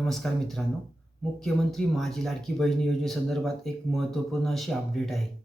नमस्कार मित्रांनो. मुख्यमंत्री माझी लाडकी बहीण योजनेसंदर्भात एक महत्त्वपूर्ण अशी अपडेट आहे.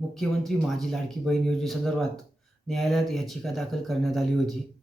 मुख्यमंत्री माझी लाडकी बहीण योजनेसंदर्भात न्यायालयात याचिका दाखल करण्यात आली होती.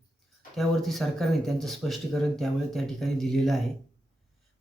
त्यावरती सरकारने त्यांचं स्पष्टीकरण त्यामुळे त्या ठिकाणी दिलेलं आहे.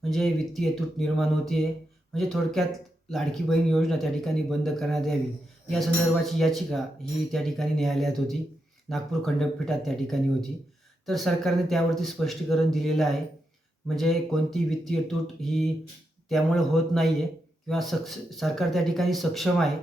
म्हणजे वित्तीय तूट निर्माण होते. म्हणजे थोडक्यात लाडकी बहीण योजना त्या ठिकाणी बंद करण्यात यावी. या संदर्भाची याचिका ही त्या ठिकाणी न्यायालयात होती. नागपूर खंडपीठात त्या ठिकाणी होती. तर सरकारने त्यावरती स्पष्टीकरण दिलेलं आहे. म्हणजे कोणती वित्तीय तूट ही त्यामुळे होत नाही आहे किंवा सक्ष सरकार त्या ठिकाणी सक्षम आहे.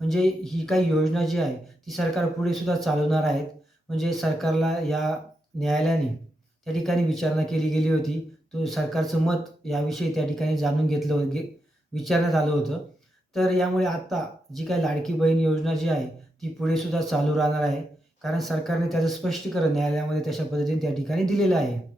म्हणजे ही काही योजना जी आहे ती सरकार पुढे सुद्धा चालवणार आहेत. म्हणजे सरकारला या न्यायालयाने त्या ठिकाणी विचारणा केली गेली होती. तो सरकारचं मत याविषयी त्या ठिकाणी जाणून घेतलं हो- घे विचारण्यात आलं होतं. तर यामुळे आत्ता जी काही लाडकी बहीण योजना जी आहे ती पुढे सुद्धा चालू राहणार आहे. कारण सरकारने त्याचं स्पष्टीकरण न्यायालयामध्ये तशा पद्धतीने त्या ठिकाणी दिलेलं आहे.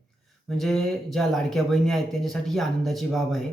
म्हणजे ज्या लाडक्या बहिणी आहेत त्यांच्यासाठी ही आनंदाची बाब आहे.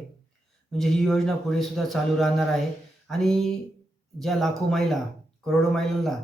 म्हणजे ही योजना पुढे सुद्धा चालू राहणार आहे. आणि ज्या लाखो महिला करोडो महिलांना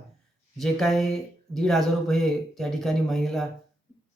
जे काय दीड हजार रुपये त्या ठिकाणी महिला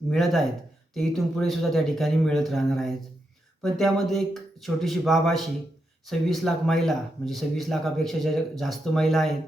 मिळत आहेत ते इथून पुढे सुद्धा त्या ठिकाणी मिळत राहणार आहेत. पण त्यामध्ये एक छोटीशी बाब अशी सव्वीस लाख महिला म्हणजे सव्वीस लाखापेक्षा ज्या जास्त महिला आहेत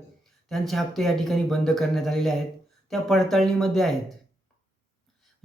त्यांचे हप्ते या ठिकाणी बंद करण्यात आलेले आहेत. त्या पडताळणीमध्ये आहेत.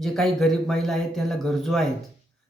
जे काही गरीब महिला आहेत त्यांना गरजू आहेत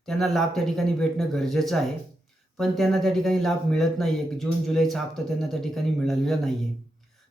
त्यांना लाभ त्या ठिकाणी भेटणं गरजेचं आहे. पण त्यांना त्या ठिकाणी लाभ मिळत नाही आहे जून जुलैचा हप्ता त्यांना त्या ठिकाणी मिळालेला नाही आहे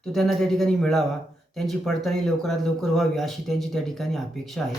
तो त्यांना त्या ठिकाणी मिळावा त्यांची पडताळणी लवकरात लवकर व्हावी अशी त्यांची त्या ठिकाणी अपेक्षा आहे.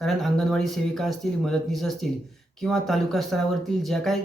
कारण अंगणवाडी सेविका असतील मदतनीस असतील किंवा तालुका स्तरावरतील ज्या काही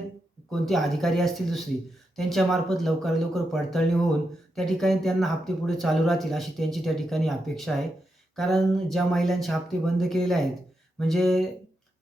कोणते अधिकारी असतील दुसरी त्यांच्यामार्फत लवकरात लवकर पडताळणी होऊन त्या ठिकाणी त्यांना हप्ते पुढे चालू राहतील अशी त्यांची त्या ठिकाणी अपेक्षा आहे. कारण ज्या महिलांचे हप्ते बंद केलेले आहेत म्हणजे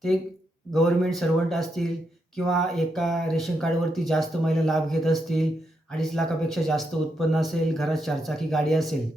ते गव्हर्मेंट सर्वंट असतील किंवा एका रेशन कार्डवरती जास्त महिला लाभ घेत असतील अडीच लाखापेक्षा जास्त उत्पन्न असेल घरात चारचाकी गाडी असेल.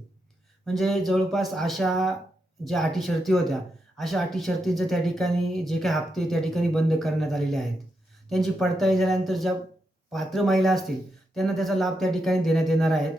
म्हणजे जवळपास अशा ज्या अटी शर्ती होत्या अशा अटी शर्तींचं त्या ठिकाणी जे काही हप्ते त्या ठिकाणी बंद करण्यात आलेले आहेत. त्यांची पडताळणी झाल्यानंतर ज्या पात्र महिला असतील त्यांना त्याचा लाभ त्या ठिकाणी देण्यात येणार आहेत.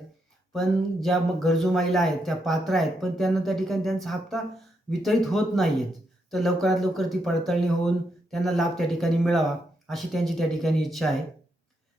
पण ज्या मग गरजू महिला आहेत त्या पात्र आहेत पण त्यांना त्या ठिकाणी त्यांचा हप्ता वितरित होत नाही आहेत तर लवकरात लवकर ती पडताळणी होऊन त्यांना लाभ त्या ठिकाणी मिळावा अशी त्यांची त्या ठिकाणी इच्छा आहे.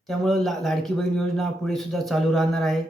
त्यामुळं ला लाडकी बहीण योजना पुढे सुद्धा चालू राहणार आहे.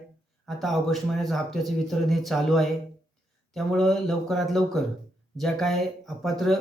आता ऑगस्ट महिन्याचं हप्त्याचं वितरण हे चालू आहे. त्यामुळं लवकरात लवकर ज्या काय अपात्र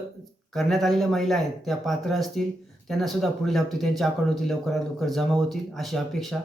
करण्यात आलेल्या महिला आहेत त्या पात्र असतील त्यांनासुद्धा पुढील हप्ते त्यांच्या अकाउंटवरती लवकरात लवकर जमा होतील अशी अपेक्षा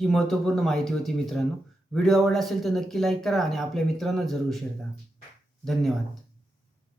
ही महत्त्वपूर्ण माहिती होती मित्रांनो. व्हिडिओ आवडला असेल तर नक्की लाईक करा आणि आपल्या मित्रांना जरूर शेअर करा. धन्यवाद.